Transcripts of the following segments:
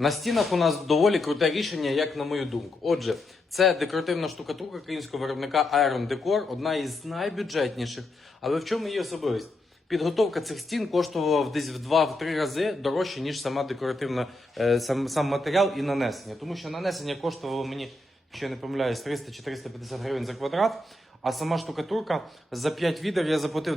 На стінах у нас доволі круте рішення, як на мою думку. Отже, це декоративна штукатурка українського виробника Iron Decor, одна із найбюджетніших. Але в чому її особливість? Підготовка цих стін коштувала десь в 2-3 рази дорожче, ніж сама декоративна е, сам, сам матеріал і нанесення. Тому що нанесення коштувало мені, якщо я не помиляюсь, 300 чи 350 гривень за квадрат. А сама штукатурка за 5 відер я заплатив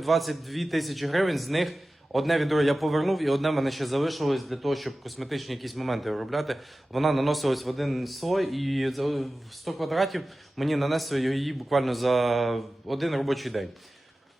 22 тисячі гривень. З них одне відро я повернув, і одне в мене ще залишилось для того, щоб косметичні якісь моменти виробляти. Вона наносилась в один слой, і за 100 квадратів мені нанесли її буквально за один робочий день.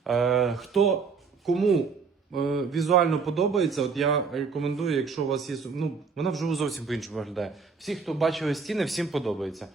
Е, хто кому е, візуально подобається, от я рекомендую, якщо у вас є. Ну, вона вживу зовсім по-іншому виглядає. Всі, хто бачили стіни, всім подобається.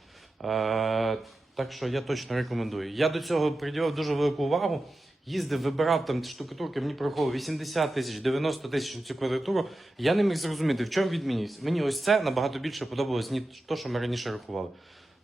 Е, так що я точно рекомендую. Я до цього приділяв дуже велику увагу. Їздив, вибирав там штукатурки, мені проходило 80 тисяч, 90 тисяч на цю квадратуру. Я не міг зрозуміти, в чому відмінність. Мені ось це набагато більше подобалось, ніж те, що ми раніше рахували.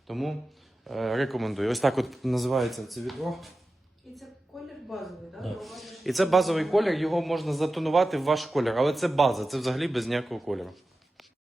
Тому е, рекомендую. Ось так от називається це відро. І це колір базовий, так? Да. І це базовий колір, його можна затонувати в ваш колір, але це база, це взагалі без ніякого кольору.